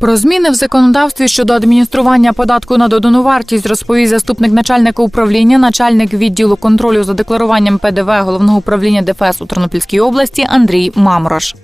Про зміни в законодавстві щодо адміністрування податку на додану вартість розповість заступник начальника управління, начальник відділу контролю за декларуванням ПДВ головного управління ДФС у Тернопільській області Андрій Мамрош.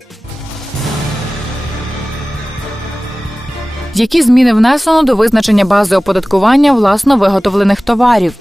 Які зміни внесено до визначення бази оподаткування власно виготовлених товарів?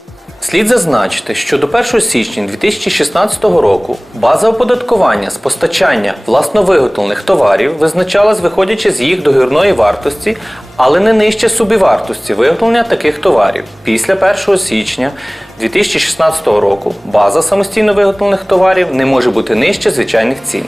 Слід зазначити, що до 1 січня 2016 року база оподаткування з постачання власновиготовлених товарів визначалась виходячи з їх договірної вартості, але не нижче собівартості виготовлення таких товарів. Після 1 січня 2016 року база самостійно виготовлених товарів не може бути нижче звичайних цін.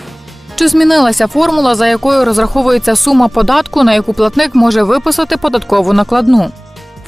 Чи змінилася формула, за якою розраховується сума податку, на яку платник може виписати податкову накладну?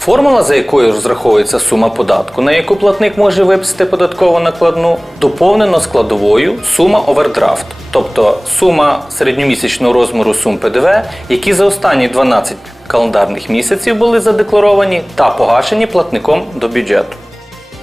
Формула, за якою розраховується сума податку, на яку платник може виписати податкову накладну, доповнено складовою сума овердрафт, тобто сума середньомісячного розміру сум ПДВ, які за останні 12 календарних місяців були задекларовані та погашені платником до бюджету.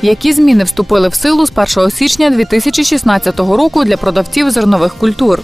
Які зміни вступили в силу з 1 січня 2016 року для продавців зернових культур?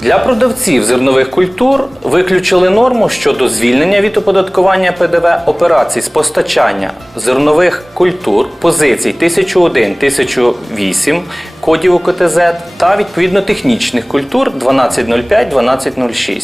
Для продавців зернових культур виключили норму щодо звільнення від оподаткування ПДВ операцій з постачання зернових культур позицій 1001-1008 кодів УКТЗ та відповідно технічних культур 1205-1206.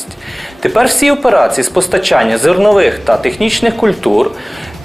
Тепер всі операції з постачання зернових та технічних культур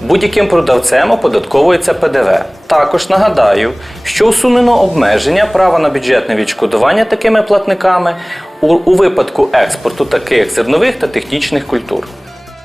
будь-яким продавцем оподатковується ПДВ. Також нагадаю, що усунено обмеження права на бюджетне відшкодування такими платниками у, випадку експорту таких зернових та технічних культур.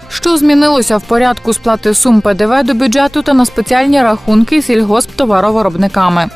Що змінилося в порядку сплати сум ПДВ до бюджету та на спеціальні рахунки сільгосптоваровиробниками?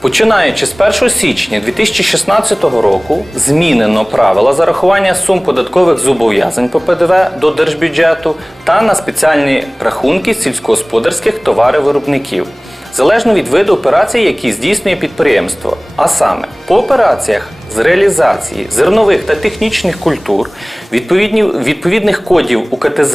Починаючи з 1 січня 2016 року змінено правила зарахування сум податкових зобов'язань по ПДВ до держбюджету та на спеціальні рахунки сільськогосподарських товаровиробників, залежно від виду операцій, які здійснює підприємство. А саме по операціях з реалізації зернових та технічних культур відповідних кодів УКТЗ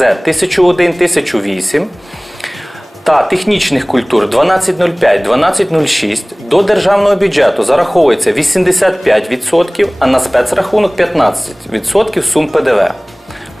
1001-1008 та технічних культур 1205-1206 до державного бюджету зараховується 85%, а на спецрахунок 15% сум ПДВ.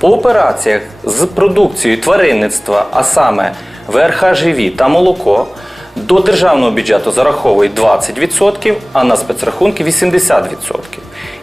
По операціях з продукцією тваринництва, а саме ВРХ живі та молоко, до державного бюджету зараховують 20%, а на спецрахунки 80%.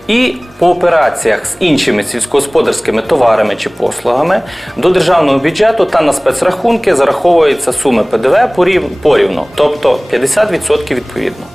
І по операціях з іншими сільськогосподарськими товарами чи послугами до державного бюджету та на спецрахунки зараховуються суми ПДВ порів- порівну, тобто 50% відповідно.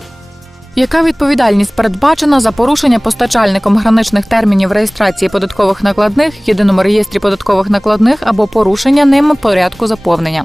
Яка відповідальність передбачена за порушення постачальником граничних термінів реєстрації податкових накладних єдиному реєстрі податкових накладних або порушення ними порядку заповнення?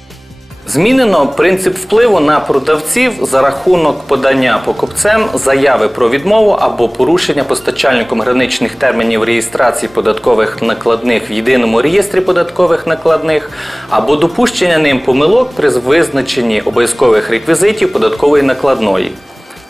Змінено принцип впливу на продавців за рахунок подання покупцем заяви про відмову або порушення постачальником граничних термінів реєстрації податкових накладних в єдиному реєстрі податкових накладних або допущення ним помилок при визначенні обов'язкових реквізитів податкової накладної.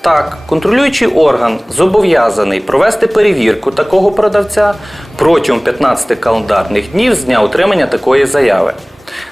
Так, контролюючий орган зобов'язаний провести перевірку такого продавця протягом 15 календарних днів з дня отримання такої заяви.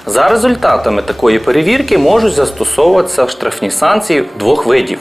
За результатами такої перевірки можуть застосовуватися штрафні санкції двох видів.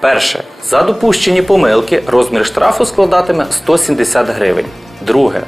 Перше. За допущені помилки розмір штрафу складатиме 170 гривень. Друге.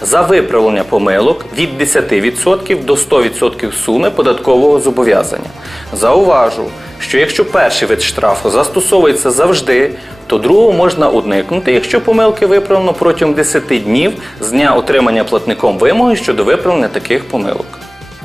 За виправлення помилок від 10% до 100% суми податкового зобов'язання. Зауважу, що якщо перший вид штрафу застосовується завжди, то другого можна уникнути, якщо помилки виправлено протягом 10 днів з дня отримання платником вимоги щодо виправлення таких помилок.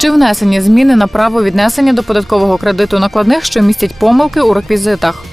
Чи внесені зміни на право віднесення до податкового кредиту накладних, що містять помилки у реквізитах?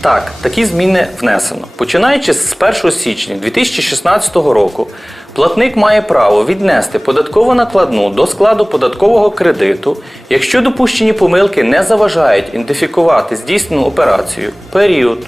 Так, такі зміни внесено. Починаючи з 1 січня 2016 року, платник має право віднести податкову накладну до складу податкового кредиту, якщо допущені помилки не заважають ідентифікувати здійснену операцію, період,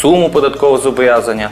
суму податкового зобов'язання,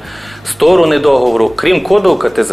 сторони договору, крім коду УКТЗ.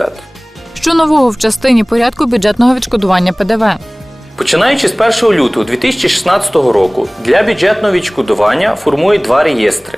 Що нового в частині порядку бюджетного відшкодування ПДВ? Починаючи з 1 лютого 2016 року для бюджетного відшкодування формують два реєстри.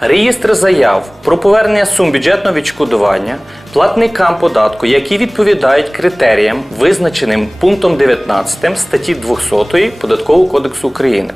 Реєстр заяв про повернення сум бюджетного відшкодування платникам податку, які відповідають критеріям, визначеним пунктом 19 статті 200 Податкового кодексу України.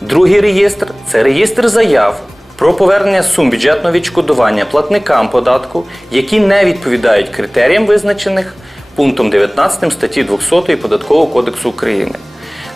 Другий реєстр це реєстр заяв про повернення сум бюджетного відшкодування платникам податку, які не відповідають критеріям, визначених пунктом 19 статті 200 Податкового кодексу України.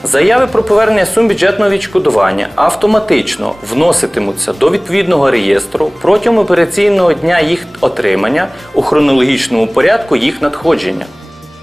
Заяви про повернення сум бюджетного відшкодування автоматично вноситимуться до відповідного реєстру протягом операційного дня їх отримання у хронологічному порядку їх надходження.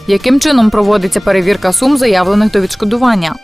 Яким чином проводиться перевірка сум, заявлених до відшкодування?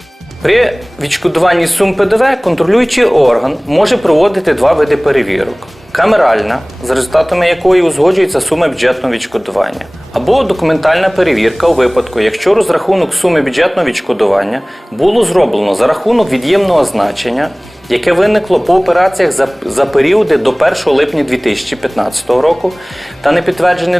При відшкодуванні сум ПДВ контролюючий орган може проводити два види перевірок: камеральна, за результатами якої узгоджується сума бюджетного відшкодування, або документальна перевірка у випадку, якщо розрахунок суми бюджетного відшкодування було зроблено за рахунок від'ємного значення, яке виникло по операціях за, за періоди до 1 липня 2015 року та не підтверджений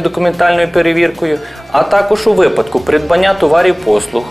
документальною перевіркою, а також у випадку придбання товарів послуг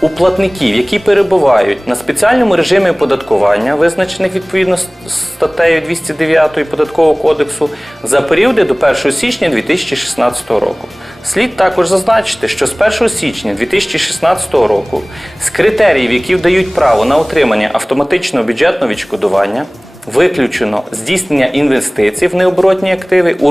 у платників, які перебувають на спеціальному режимі оподаткування, визначених відповідно статтею 209 Податкового кодексу, за періоди до 1 січня 2016 року. Слід також зазначити, що з 1 січня 2016 року з критеріїв, які дають право на отримання автоматичного бюджетного відшкодування, виключено здійснення інвестицій в необоротні активи у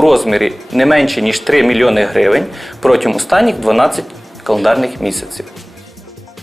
розмірі не менше ніж 3 мільйони гривень протягом останніх 12 календарних місяців.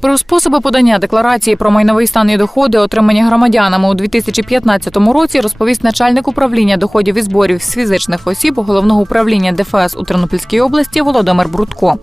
Про способи подання декларації про майновий стан і доходи, отримані громадянами у 2015 році, розповість начальник управління доходів і зборів з фізичних осіб головного управління ДФС у Тернопільській області Володимир Брудко.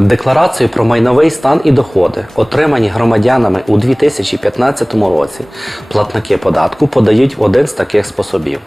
Декларацію про майновий стан і доходи, отримані громадянами у 2015 році, платники податку подають один з таких способів: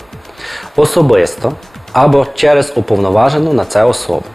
особисто або через уповноважену на це особу.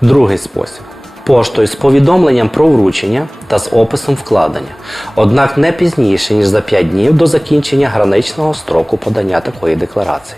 Другий спосіб. Поштою з повідомленням про вручення та з описом вкладення, однак не пізніше, ніж за 5 днів до закінчення граничного строку подання такої декларації.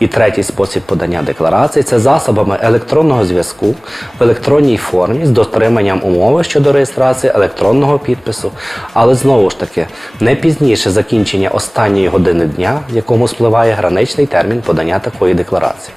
І третій спосіб подання декларації це засобами електронного зв'язку в електронній формі з дотриманням умови щодо реєстрації електронного підпису, але знову ж таки не пізніше закінчення останньої години дня, в якому спливає граничний термін подання такої декларації.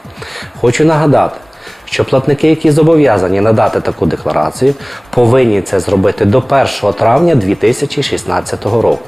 Хочу нагадати, що платники, які зобов'язані надати таку декларацію, повинні це зробити до 1 травня 2016 року.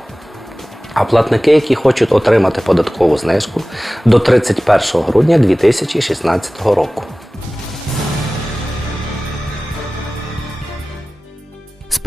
А платники, які хочуть отримати податкову знижку до 31 грудня 2016 року.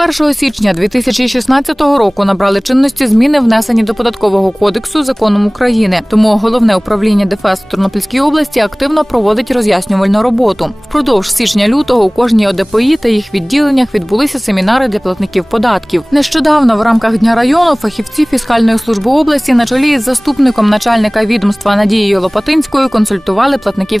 1 січня 2016 року набрали чинності зміни, внесені до податкового кодексу законом України. Тому головне управління ДФС у Тернопільській області активно проводить роз'яснювальну роботу. Впродовж січня-лютого у кожній ОДПІ та їх відділеннях відбулися семінари для платників податків. Нещодавно в рамках дня району фахівці фіскальної служби області на чолі із заступником начальника відомства Надією Лопатинською консультували платників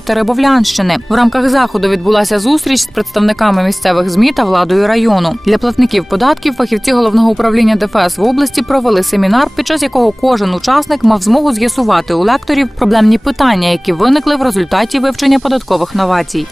Теребовлянщини. В рамках заходу відбулася зустріч з представниками місцевих змі та владою району. Для платників податків фахівці головного управління ДФС в області провели семінар, під час якого кожен учасник мав змогу з'ясувати у лекторів проблемні питання, які виникли в результаті вивчення податкових новацій.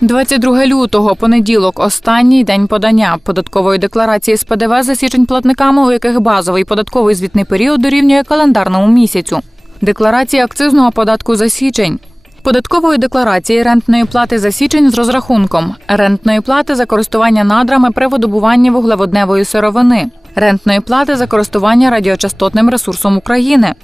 22 лютого, понеділок, останній день подання податкової декларації з ПДВ за січень платниками, у яких базовий податковий звітний період дорівнює календарному місяцю. Декларація акцизного податку за січень. Податкової декларації рентної плати за січень з розрахунком, рентної плати за користування надрами при видобуванні вуглеводневої сировини, рентної плати за користування радіочастотним ресурсом України,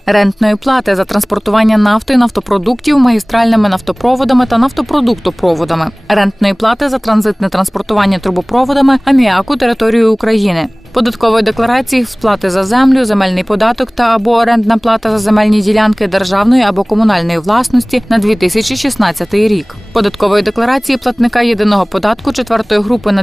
рентної плати за транспортування нафти і нафтопродуктів магістральними нафтопроводами та нафтопродуктопроводами, рентної плати за транзитне транспортування трубопроводами аміаку територією України. Податкової декларації сплати за землю, земельний податок та або орендна плата за земельні ділянки державної або комунальної власності на 2016 рік. Податкової декларації платника єдиного податку четвертої групи на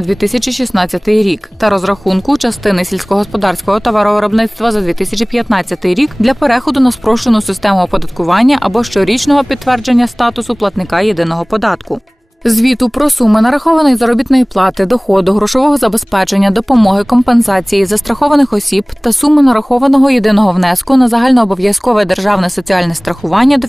2016 рік та розрахунку частини сільськогосподарського товаровиробництва за 2015 рік для переходу на спрощену систему оподаткування або щорічного підтвердження статусу платника єдиного податку. Звіту про суми нарахованої заробітної плати, доходу, грошового забезпечення, допомоги, компенсації застрахованих осіб та суми нарахованого єдиного внеску на загальнообов'язкове державне соціальне страхування до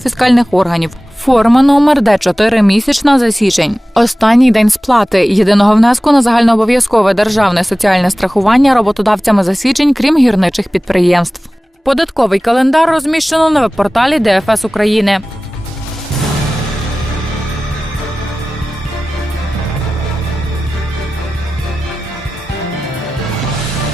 фіскальних органів, Форма номер Д4 місячна за січень. Останній день сплати єдиного внеску на загальнообов'язкове державне соціальне страхування роботодавцями за січень, крім гірничих підприємств. Податковий календар розміщено на веб-порталі ДФС України.